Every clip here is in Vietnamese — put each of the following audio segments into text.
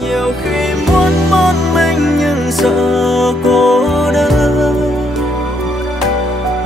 nhiều khi muốn một mình, nhưng sợ cô đơn.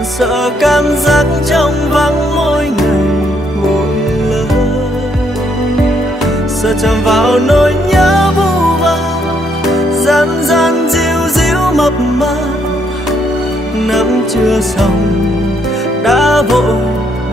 Sợ cảm giác trong vắng mỗi ngày, mỗi lời sợ chạm vào nỗi nhớ vu vơ gian gian diu diu mập mờ năm chưa xong, đã vội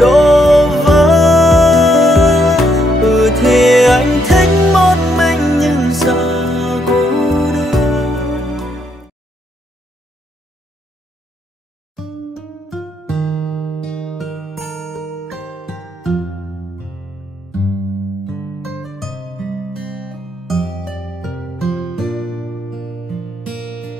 đổ vỡ. Ừ thì anh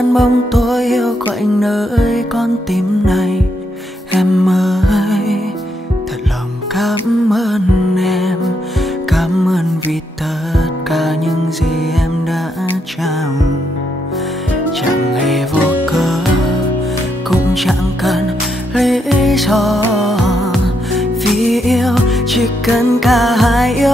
xua tan bóng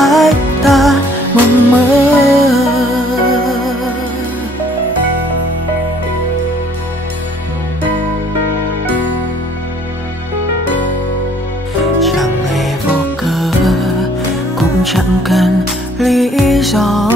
có ta mong mơ. Chẳng hề vô cớ, cũng chẳng cần lý do.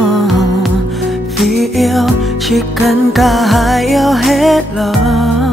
Vì yêu chỉ cần cả hai yêu hết lòng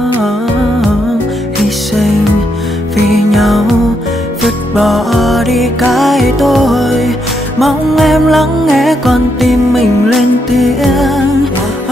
bỏ đi cái tôi. Mong em lắng nghe con tim mình lên tiếng.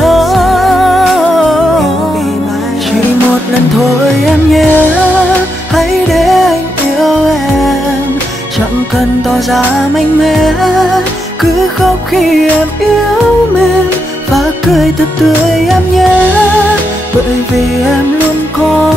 Oh, chỉ một lần thôi em nhé hãy để anh yêu em. Chẳng cần tỏ ra mạnh mẽ. Cứ khóc khi em yêu mềm và cười thật tươi em nhé bởi vì em luôn có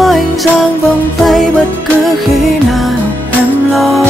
có anh giang vòng tay bất cứ khi nào. Em lo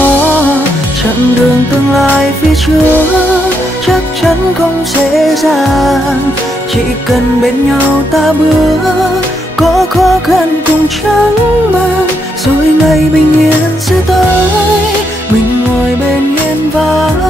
chặng đường tương lai phía trước chắc chắn không dễ dàng. Chỉ cần bên nhau ta bước, có khó khăn cùng chẳng mang. Rồi ngày bình yên sẽ tới, mình ngồi bên hiên vắng.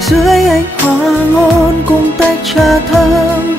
Dưới ánh hoa ngôn cùng tách trà thơm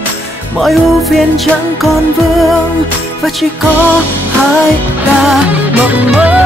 mọi ưu phiền chẳng còn vương và chỉ có hai ta mộng mơ.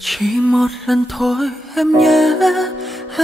Chỉ một lần thôi em nhé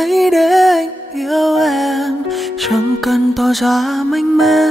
hãy để anh yêu em, chẳng cần tỏ ra mạnh mẽ.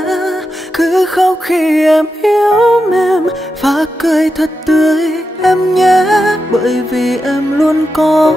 Cứ khóc khi em yêu em và cười thật tươi, em nhé bởi vì em luôn có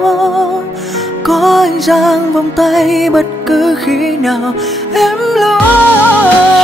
có anh giang vòng tay bất cứ khi nào em lo.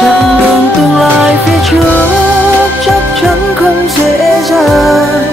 Chặng đường tương lai phía trước chắc chắn không dễ dàng,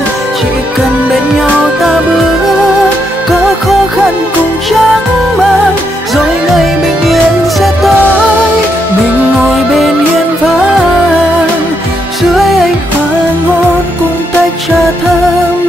chỉ cần bên nhau ta bước có khó khăn cùng chẳng mang, rồi ngày bình yên sẽ tới. Mình ngồi bên hiên vắng dưới ánh hoàng hôn cùng tách trà thơm.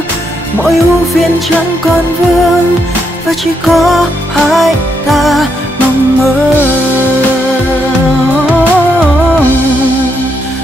Mọi ưu phiền chẳng còn vương, và chỉ có hai ta mong mơ.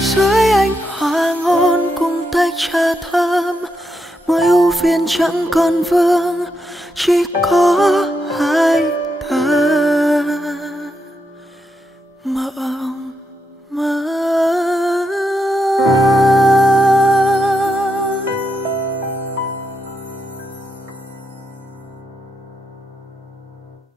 Dưới ánh hoàng hôn cùng tách trà thơm, mọi ưu phiền chẳng còn vương chỉ có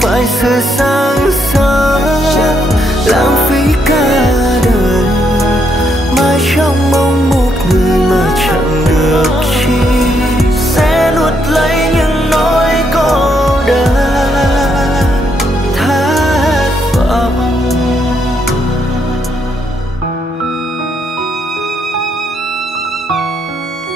phải sửa sáng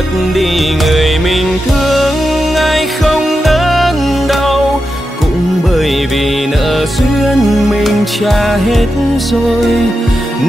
mất đi người mình thương. Ai không đớn đau, cũng bởi vì nợ duyên mình trả hết rồi.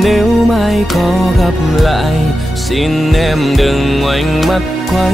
Nếu mai có gặp lại, xin em đừng ngoảnh mắt quay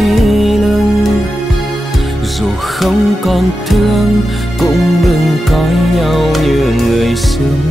lưng. Dù không còn thương, cũng đừng coi nhau như người xưa.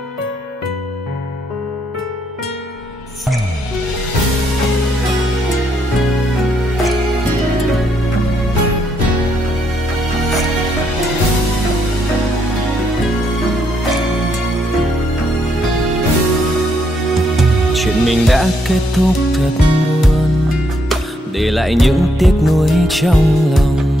Tiếc nuối trong lòng.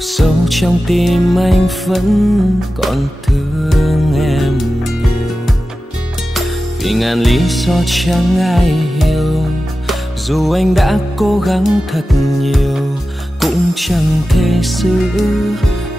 Sâu trong tim anh vẫn còn thương em nhiều. Vì ngàn lý do chẳng ai hiểu, dù anh đã cố gắng thật nhiều, cũng chẳng thể giữ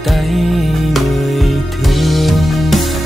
tay người thương.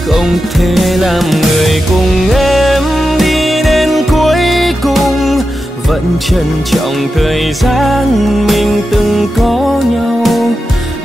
Không thể làm người cùng em. Vẫn trân trọng thời gian mình từng có nhau.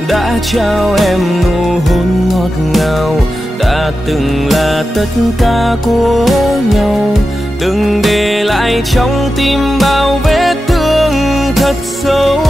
Đã trao em nụ hôn ngọt ngào, đã từng là tất cả của nhau. Từng để lại trong tim bao vết thương thật sâu.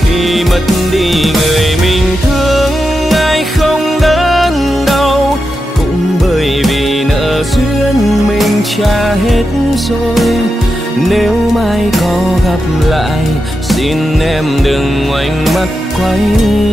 Khi mất đi người mình thương, ai không đớn đau. Cũng bởi vì nợ duyên mình trả hết rồi nếu mai có gặp lại, xin em đừng ngoảnh mắt quay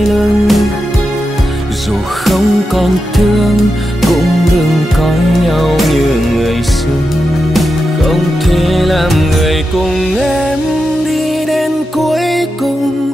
lưng. Dù không còn thương, cũng đừng coi nhau như người xưa không thể làm người cùng em đi đến cuối cùng.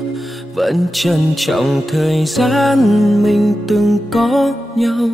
Vẫn trân trọng thời gian mình từng có nhau.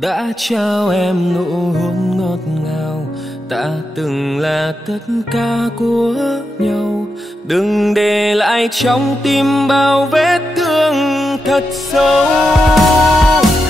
Đã trao em nụ hôn ngọt ngào ta từng là tất cả của nhau. Đừng để lại trong tim bao vết thương thật sâu.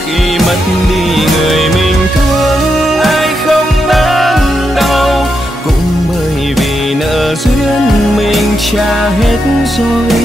Khi mất đi người mình thương, ai không đớn đau? Cũng bởi vì nợ duyên mình trả hết rồi.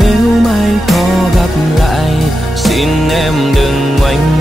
Nếu mai có gặp lại, xin em đừng ngoảnh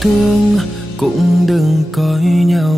thương cũng đừng coi nhau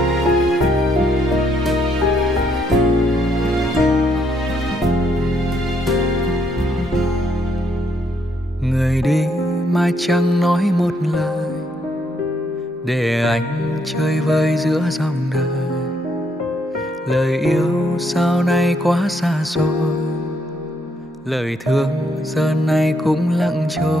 lời thương giờ này cũng lặng trôi.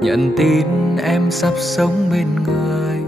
Nhận tin em sắp sống bên người,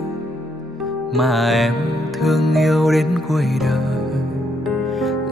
mà em thương yêu đến cuối đời.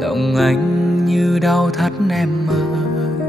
Lòng anh như đau thắt em ơi.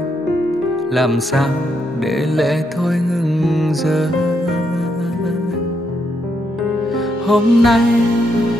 Làm sao để lệ thôi ngừng rơi? Hôm nay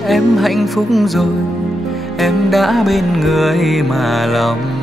em hạnh phúc rồi, em đã bên người mà lòng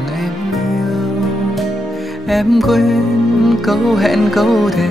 em quên câu hẹn câu thề,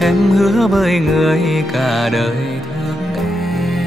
em hứa với người cả đời thương em.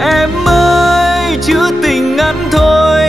Em ơi, chữ tình ngắn thôi,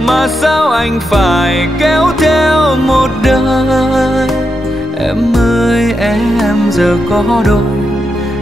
mà sao anh phải kéo theo một đời? Em ơi, em giờ có đôi,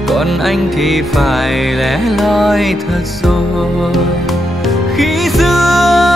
còn anh thì phải lẻ loi thật rồi. Khi xưa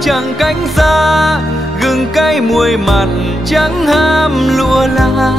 chẳng cánh xa, gừng cay muối mặn chẳng ham lụa la.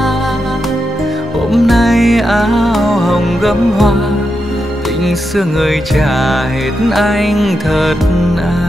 Hôm nay áo hồng gấm hoa, tình xưa người trả hết anh thật à.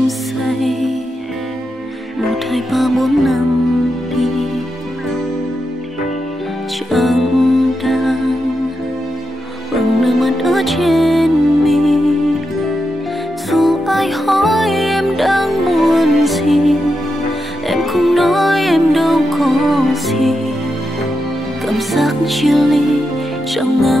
距离长得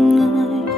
người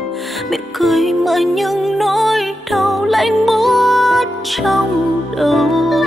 mỉm cười mà những nỗi đau lạnh buốt trong đầu.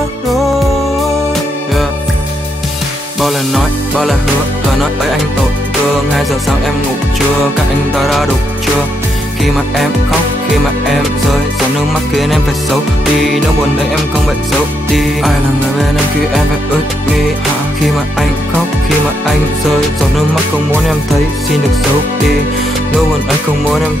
Buồn ấy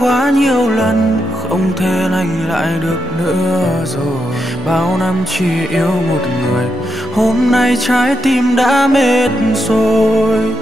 quá nhiều lần, không thể lành lại được nữa rồi. Bao năm chỉ yêu một người, hôm nay trái tim đã mệt rồi.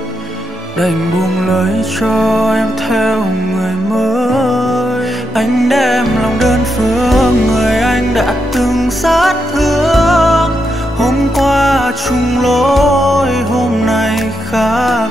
Đành buông lời cho em theo người mới. Anh đem lòng đơn phương, người anh đã từng sát thương. Hôm qua chung lối, hôm nay khác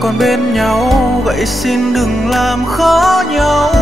còn bên nhau, vậy xin đừng làm khó nhau.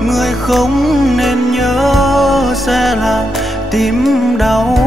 Người không nên nhớ sẽ là tim đau.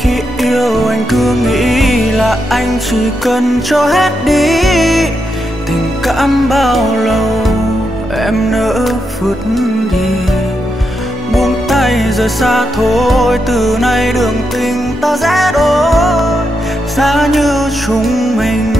Khi yêu anh cứ nghĩ là anh chỉ cần cho hết đi. Tình cảm bao lâu em nỡ phút đi buông tay rời xa thôi, từ nay đường tình ta sẽ đôi. Xa như chúng mình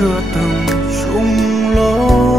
chưa từng chung lối.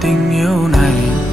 Tình yêu này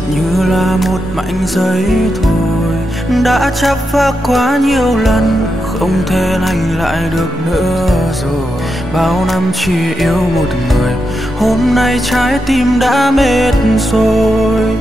như là một mảnh giấy thôi. Đã chấp phá quá nhiều lần, Không thể lành lại được nữa rồi. Bao năm chỉ yêu một người, Hôm nay trái tim đã mệt rồi.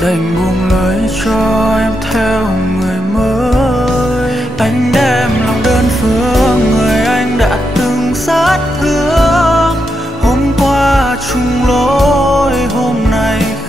Đành buông lời cho em theo người mới. Anh đem lòng đơn phương, Người anh đã từng sát thương. Hôm qua chung lối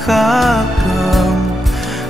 khác thường.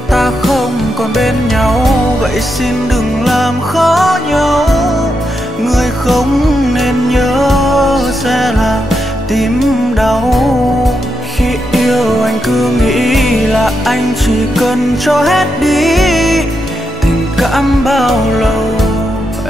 Ta không còn bên nhau, Vậy xin đừng làm khó nhau. Người không nên nhớ Sẽ là tim đau. Khi yêu anh cứ nghĩ là anh chỉ cần cho hết đi. Tình cảm bao lâu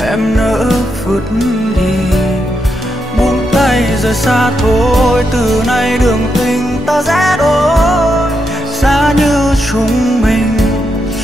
em nỡ vượt đi. Buông tay rời xa thôi, từ nay đường tình ta sẽ đôi xa như chúng mình,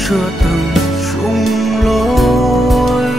chưa từng chung lối.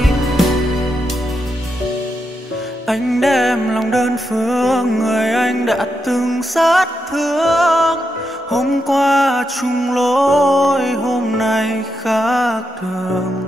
Anh đem lòng đơn phương người anh đã từng sát thương. Hôm qua chung lối, hôm nay khác thường.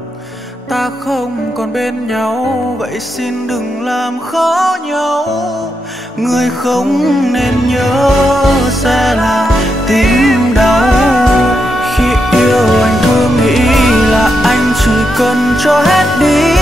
Ta không còn bên nhau, vậy xin đừng làm khó nhau người không nên nhớ sẽ là tim đau. Khi yêu anh cứ nghĩ là anh chỉ cần cho hết đi.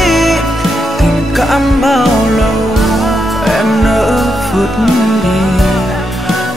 Tình cảm bao lâu em nỡ vượt đi.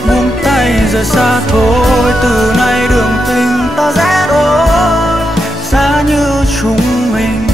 Buông tay rời xa thôi, từ nay đường tình ta rẽ đôi xa như chúng mình.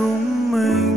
Chúng mình.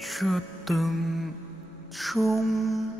Chưa từng chung.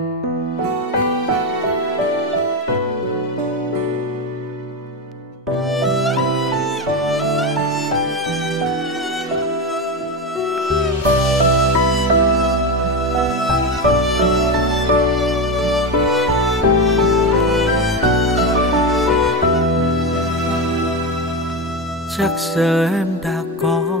Giờ em đã có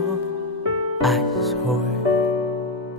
ai rồi?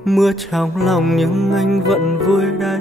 Mưa trong lòng nhưng anh vẫn vui đấy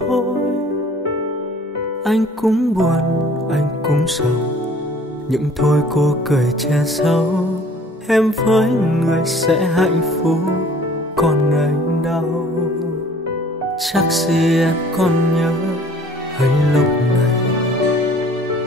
thôi. Anh cũng buồn, anh cũng sầu. Những thôi cô cười che giấu. Em với người sẽ hạnh phúc, còn anh đau chắc gì em còn nhớ hay lúc này?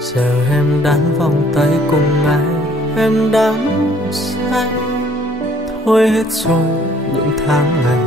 Giờ em đắn vòng tay cùng ai em đắm say. Thôi hết rồi, những tháng ngày,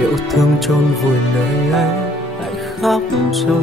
yêu thương chôn vùi nơi ấy lại khóc rồi.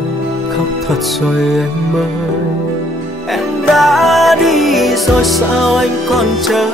Khóc thật rồi em ơi. Em đã đi rồi, sao anh còn chờ?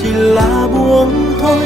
Chỉ là buông thôi,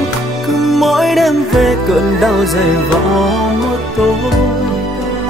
cứ mỗi đêm về cơn đau dày vò một tối.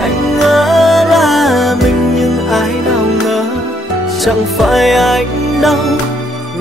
Anh ngỡ là mình nhưng ai nào ngờ, chẳng phải anh đau.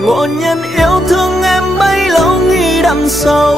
Ngộ nhân yêu thương em bấy lâu, nghĩ đằng sâu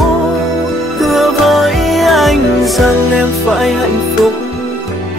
thưa với anh rằng em phải hạnh phúc.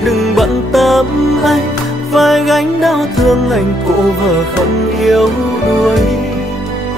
Đừng bận tâm anh, vai gánh đau thương anh cô vợ không yêu đuối.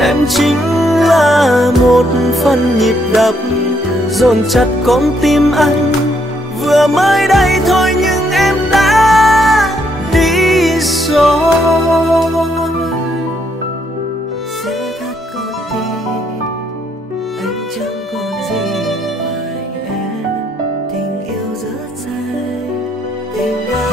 Em chính là một phần nhịp đập, dồn chặt con tim anh. Vừa mới đây thôi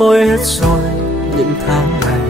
thôi hết rồi, những tháng ngày.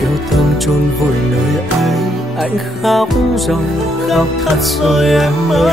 Yêu thương chôn vùi nơi anh anh khóc rồi, khóc thật rồi em ơi.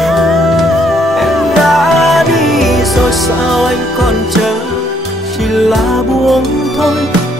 Em đã đi rồi sao anh còn chờ? Chỉ là buông thôi,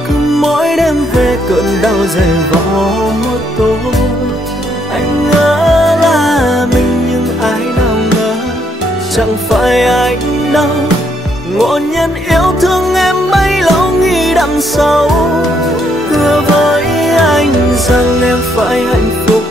cứ mỗi đêm về cơn đau dày vò một tối. Anh ngỡ là mình nhưng ai nào ngờ, chẳng phải anh đâu. Ngộ nhân đậm sâu. Hứa với anh rằng em phải hạnh phúc.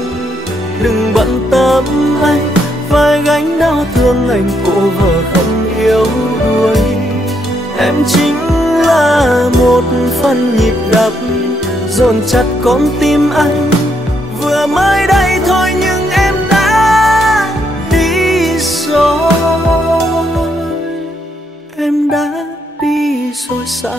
Đừng bận tâm anh, vai gánh đau thương anh cô vợ không yêu đuối. Em chính là một phần nhịp đập, dồn chặt con tim anh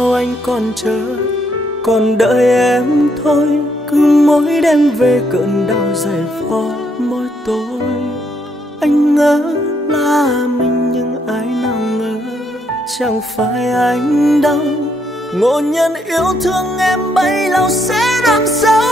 sao anh còn chờ? Còn đợi em thôi, cứ mỗi đêm về cơn đau dày vò mỗi tối anh ngỡ là mình nhưng ai nào ngờ, chẳng phải anh đâu. Ngộ nhân yêu thương em bấy lâu sẽ đắm sâu.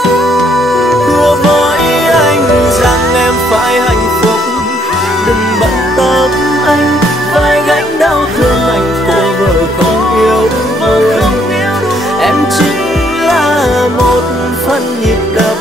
Hứa với anh rằng em phải hạnh phúc. Đừng bận tâm anh, vai gánh đau một phần nhịp đập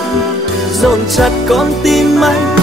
dồn chặt con tim anh.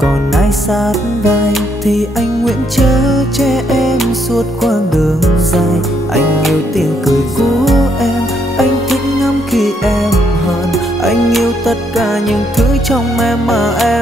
Còn ai sát vai thì anh nguyện chở che em suốt quãng đường dài. Anh yêu tiếng cười của em, anh thích ngắm khi em hờn. Anh yêu tất cả những thứ trong em mà em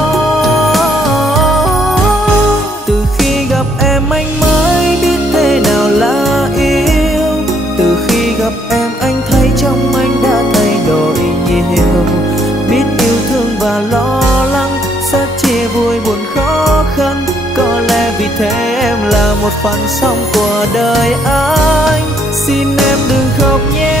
một phần sống của đời anh. Xin em đừng khóc nhé,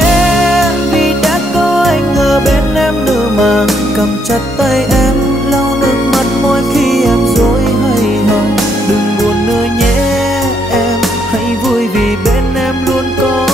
vì đã có anh ở bên em nửa màng. Cầm chặt tay em, lau nước mắt mỗi khi em dối hay hồng đừng buồn nữa nhé em, hãy vui vì bên em luôn có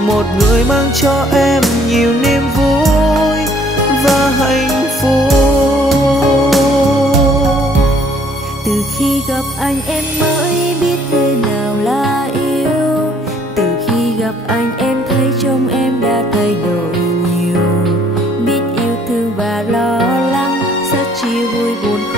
một người mang cho em nhiều niềm vui.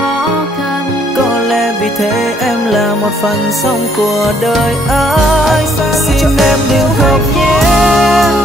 Khó khăn. Có lẽ vì thế em là một phần sống của đời anh. Xin em đừng khóc nhé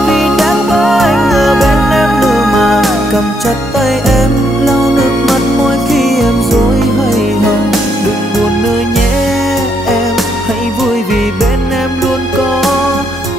vì đã có anh ở bên em nữa mà cầm chặt tay em lau nước mắt mỗi khi em dối hay hờn. Đừng buồn nữa nhé em hãy vui vì bên em luôn có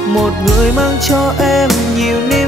một người mang cho em nhiều niềm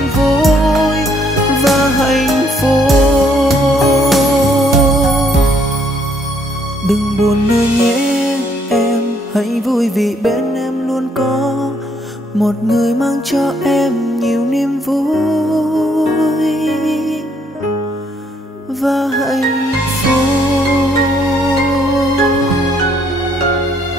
vì bên em luôn có một người mang cho em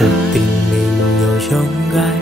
thực tình mình nhiều trong gai.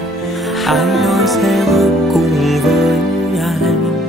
Ai nói sẽ bước cùng với anh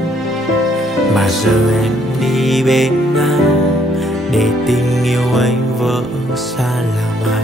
mà giờ em đi bên anh, để tình yêu anh vỡ xa làm ai?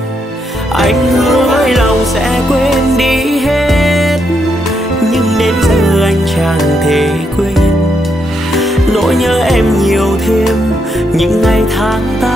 Anh hứa với lòng sẽ quên đi hết, nhưng đến giờ anh chẳng thể quên. Nỗi nhớ em nhiều thêm, những ngày tháng ta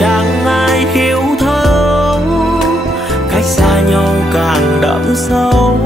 chẳng ai hiểu thấu cách xa nhau càng đậm sâu.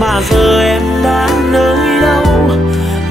Mà giờ em đã nơi đâu,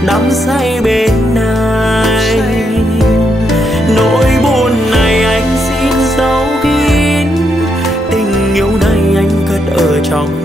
đắm say bên anh nỗi buồn này anh xin giấu kín, tình yêu này anh cất ở trong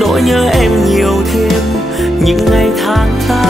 nỗi nhớ em nhiều thêm. Những ngày tháng ta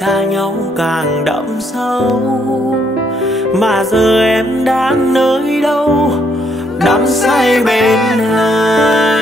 xa nhau càng đậm sâu. Mà giờ em đang nơi đâu? Đắm say bên anh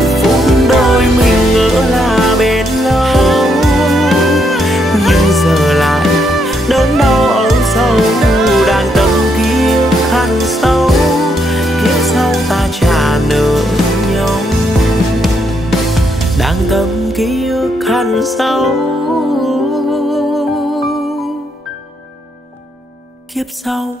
sau.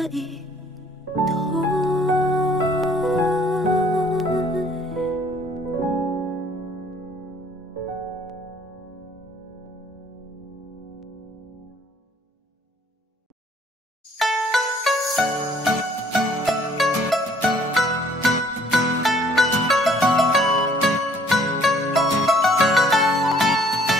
可以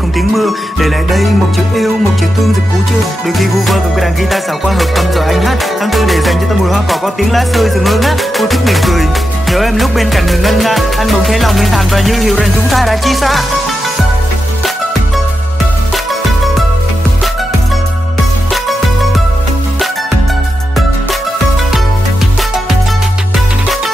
cùng tiếng mưa. Để lại đây một chữ yêu, một chữ thương dịp cũ chưa đôi khi vu vơ cùng cái đàn guitar xảo qua hợp âm rồi anh hát. Tháng tư để dành cho ta mùi hoa cỏ có tiếng lá rơi rừng hương á. cô thích mỉm cười, nhớ em lúc bên cạnh người ngân nga. Anh bỗng thấy lòng mình thành và như hiểu rằng chúng ta đã chia xa.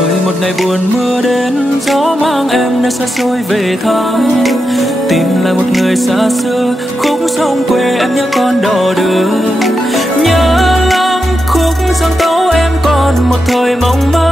rồi một ngày buồn mưa đến, gió mang em nơi xa xôi về tháng. Tìm lại một người xa xưa, khúc sông quê em nhớ con đò đưa. Nhớ lắm, khúc sông tấu em còn một thời mong mơ.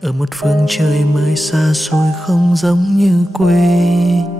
ở một phương trời mới xa xôi không giống như quê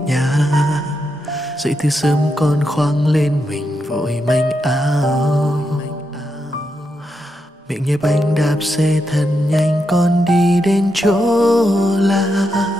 nhà. Dậy từ sớm con khoang lên mình vội manh áo. Miệng nhai bánh đạp xe thật nhanh con đi đến chỗ lạc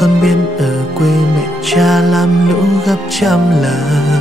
con biết ở quê mẹ cha làm lũ gấp trăm lần.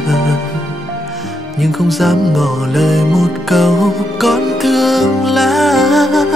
Nhưng không dám ngỏ lời một câu, con thương lắm,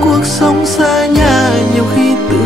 cuộc sống xa nhà nhiều khi tự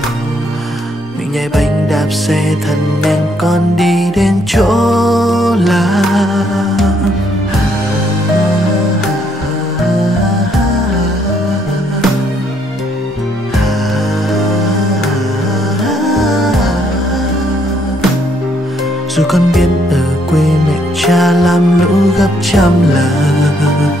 dù con biết ở quê mẹ cha làm lũ gấp trăm lần,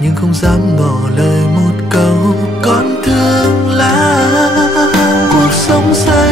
nhưng không dám bỏ lời một câu, con thương lắm, cuộc sống sai